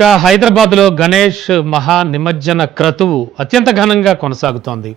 ఇక హైదరాబాద్లో గణేష్ మహా నిమజ్జన క్రతువు అత్యంత ఘనంగా కొనసాగుతోంది.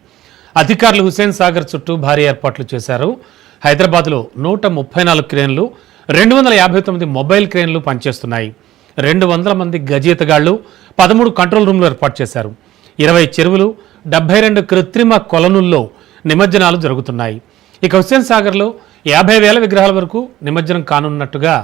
అధికారులు హుసేన్ సాగర్ చుట్టూ భారీ ఏర్పాట్లు చేశారు. హైదరాబాద్లో నూట ముప్పై నాలుగు క్రేన్లు రెండు వందల యాభై తొమ్మిది మొబైల్ క్రేన్లు పనిచేస్తున్నాయి. రెండు వందల మంది గజీతగాళ్ళు పదమూడు కంట్రోల్ రూమ్లు ఏర్పాటు చేశారు. ఇరవై చెరువులు డెబ్బై రెండు కృత్రిమ కొలనుల్లో నిమజ్జనాలు జరుగుతున్నాయి. ఇక హుస్సేన్ సాగర్లో యాభై వేల విగ్రహాల వరకు నిమజ్జనం కానున్నట్టుగా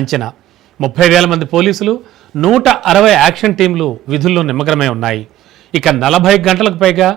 అంచనా. ముప్పై వేల మంది పోలీసులు నూట అరవై యాక్షన్ టీంలు విధుల్లో నిమగ్నమై ఉన్నాయి. ఇక నలభై గంటలకు పైగా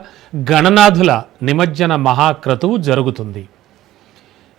గణనాథుల నిమజ్జన మహాక్రతువు జరుగుతుంది.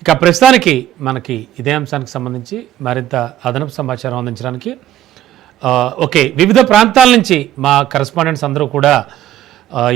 ఇక ప్రస్తుతానికి మనకి ఇదే అంశానికి సంబంధించి మరింత అదనపు సమాచారం అందించడానికి ఓకే వివిధ ప్రాంతాల నుంచి మా కరెస్పాండెంట్స్ అందరూ కూడా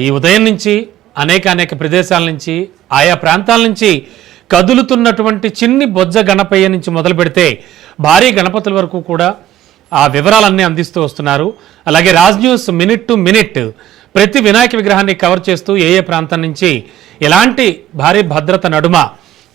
ఈ ఉదయం నుంచి అనేక అనేక ప్రదేశాల నుంచి ఆయా ప్రాంతాల నుంచి కదులుతున్నటువంటి చిన్ని బొజ్జ గణపయ్య నుంచి మొదలు పెడితే భారీ గణపతుల వరకు కూడా ఆ వివరాలన్నీ అందిస్తూ వస్తున్నారు. అలాగే Raj news minute to minute ప్రతి వినాయక విగ్రహాన్ని కవర్ చేస్తూ ఏ ఏ ప్రాంతం నుంచి ఎలాంటి భారీ భద్రత నడుమ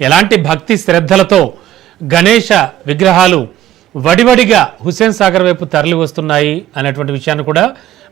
ఎలాంటి భక్తి శ్రద్ధలతో గణేష విగ్రహాలు వడివడిగా హుస్సేన్ సాగర్ వైపు తరలి వస్తున్నాయి అనేటువంటి విషయాన్ని కూడా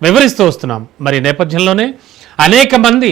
వివరిస్తూ వస్తున్నాం. మరి నేపథ్యంలోనే అనేక మంది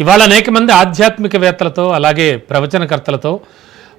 ఇవాళ అనేక మంది ఆధ్యాత్మికవేత్తలతో అలాగే ప్రవచనకర్తలతో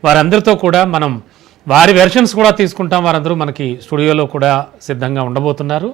వారందరితో కూడా మనం వారి వెర్షన్స్ కూడా తీసుకుంటాం. వారందరూ మనకి స్టూడియోలో కూడా సిద్ధంగా ఉండబోతున్నారు.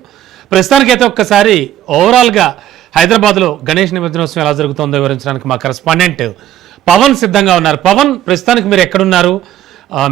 ప్రస్తుతానికైతే ఒక్కసారి ఓవరాల్గా హైదరాబాద్లో గణేష్ నిమజ్జనోత్సవం ఎలా జరుగుతుందో వివరించడానికి మా కరెస్పాండెంట్ పవన్ సిద్ధంగా ఉన్నారు. పవన్ ప్రస్తుతానికి మీరు ఎక్కడున్నారు?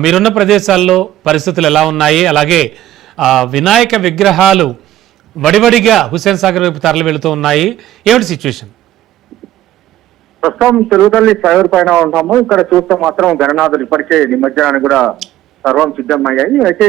మీరున్న ప్రదేశాల్లో పరిస్థితులు ఎలా ఉన్నాయి? అలాగే వినాయక విగ్రహాలు వడివడిగా హుస్సేన్ సాగర్ వైపు తరలి వెళుతూ ఉన్నాయి. ఏమిటి సిచ్యువేషన్ ప్రస్తుతం తెలుగుతల్లి ఫ్లైఓవర్ పైన ఉంటాము ఇక్కడ చూస్తే మాత్రం గణనాథులు ఇప్పటికే నిమజ్జనానికి కూడా సర్వం సిద్ధమయ్యాయి. అయితే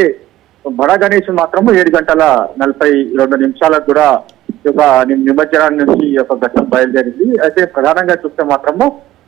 బడా గణేష్ మాత్రము ఏడు గంటల నలభై రెండు నిమిషాలకు కూడా ఒక నిమజ్జనం నిమజ్జనాన్ని నుంచి ఒక ఘట్టం బయలుదేరింది. అయితే ప్రధానంగా చూస్తే మాత్రము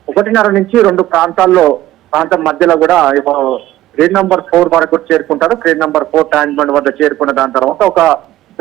ఒకటిన్నర నుంచి రెండు ప్రాంతాల్లో ప్రాంతం మధ్యలో కూడా ఈ నంబర్ ఫోర్ వరకు చేరుకుంటారు. క్రేన్ నంబర్ ఫోర్ ట్యాంక్మెంట్ వద్ద చేరుకున్న దాని తర్వాత ఒక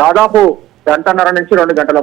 దాదాపు గంటన్నర నుంచి రెండు గంటల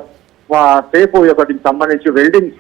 సేపు ఈ సంబంధించి వెల్డింగ్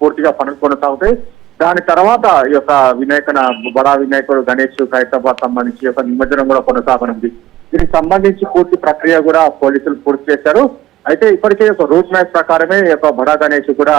పూర్తిగా పనులు కొనసాగుతాయి. దాని తర్వాత ఈ యొక్క వినాయకన బడా వినాయకుడు గణేష్ ఖైరతాబాద్ సంబంధించి యొక్క నిమజ్జనం కూడా కొనసాగనుంది. దీనికి సంబంధించి పూర్తి ప్రక్రియ కూడా పోలీసులు పూర్తి చేశారు. అయితే ఇప్పటికే ఒక రూట్ మ్యాప్ ప్రకారమే ఈ యొక్క బడా గణేష్ కూడా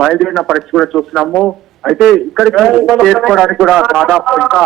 బయలుదేరిన పరిస్థితి కూడా చూస్తున్నాము. అయితే ఇక్కడికి చేసుకోవడానికి కూడా దాదాపు ఇంకా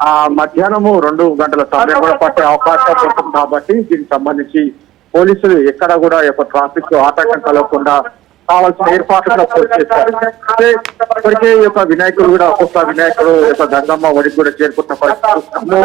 ఆ మధ్యాహ్నము రెండు గంటల సమయం కూడా పట్టే అవకాశం ఉంటుంది కాబట్టి దీనికి సంబంధించి పోలీసులు ఎక్కడ కూడా ఈ యొక్క ట్రాఫిక్ ఆటంకం కలగకుండా కావాల్సిన ఏర్పాట్లు పూర్తి చేశారు. ఇప్పటికే ఈ యొక్క వినాయకుడు కూడా ఒక్కొక్క వినాయకుడు యొక్క గంగమ్మ ఒడికి కూడా చేరుకున్న పరిస్థితి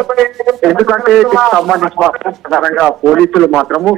ఎందుకంటే దీనికి సంబంధించి ప్రధానంగా పోలీసులు మాత్రము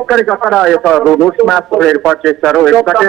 ఎక్కడికక్కడ యొక్క రూట్ మ్యాప్ ఏర్పాటు చేశారు. ఎందుకంటే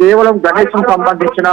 కేవలం గణేష్ సంబంధించిన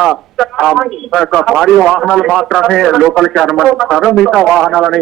భారీ వాహనాలు మాత్రమే లోపలికి అనుమతిస్తారు. మిగతా వాహనాలని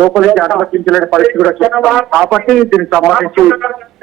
లోపలికి అనుమతించలేని పరిస్థితి కూడా చెప్తారు కాబట్టి దీనికి సంబంధించి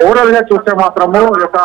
ఓవరాల్గా చూస్తే మాత్రము ఈ యొక్క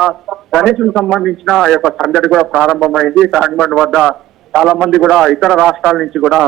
సంబంధించిన ఈ యొక్క సందడి కూడా ప్రారంభమైంది. ట్యాంక్మెంట్ వద్ద చాలా మంది కూడా ఇతర రాష్ట్రాల నుంచి కూడా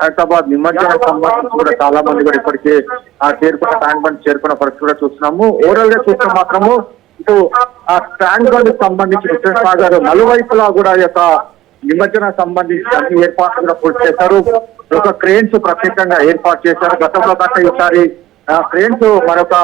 హైదరాబాద్ నిమజ్జనం సంబంధించి కూడా చాలా మంది కూడా ఇప్పటికే ఆ చేరుకున్న ట్యాంక్ బండ్ చేరుకున్న పరిస్థితి కూడా చూస్తున్నాము. ఓవరాల్గా చూస్తే మాత్రము ఇటు ఆ ట్యాంక్ బండ్ సంబంధించి హుస్సేన్ సాగర్ నలువైపులా కూడా ఈ యొక్క నిమజ్జన సంబంధించి అన్ని ఏర్పాట్లు కూడా పూర్తి చేశారు. ఒక క్రేన్స్ ప్రత్యేకంగా ఏర్పాటు చేశారు. గతంలో కంటే ఈసారి క్రేన్స్ మరొక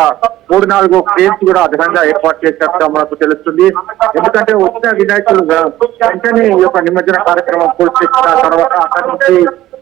మూడు నాలుగు క్రేన్స్ కూడా అదనంగా ఏర్పాటు చేసినట్టుగా మనకు తెలుస్తుంది. ఎందుకంటే వచ్చిన వినాయకులు వెంటనే ఈ యొక్క నిమజ్జన కార్యక్రమం పూర్తి చేసిన తర్వాత అక్కడి నుంచి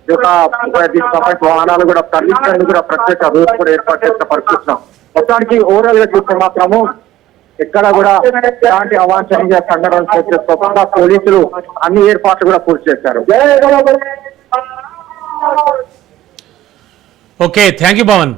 ఈ యొక్క సంబంధించిన వాహనాలు కూడా తరలించడానికి కూడా ప్రత్యేక రూట్ కూడా ఏర్పాటు చేసిన పరిస్థితున్నాం మొత్తానికి ఓవరాల్గా చూస్తే మాత్రము ఎక్కడ కూడా ఎలాంటి అవాంఛనీయ సంఘటనలు చోటు పోలీసులు అన్ని ఏర్పాట్లు కూడా పూర్తి చేశారు. Okay thank you Bhavan.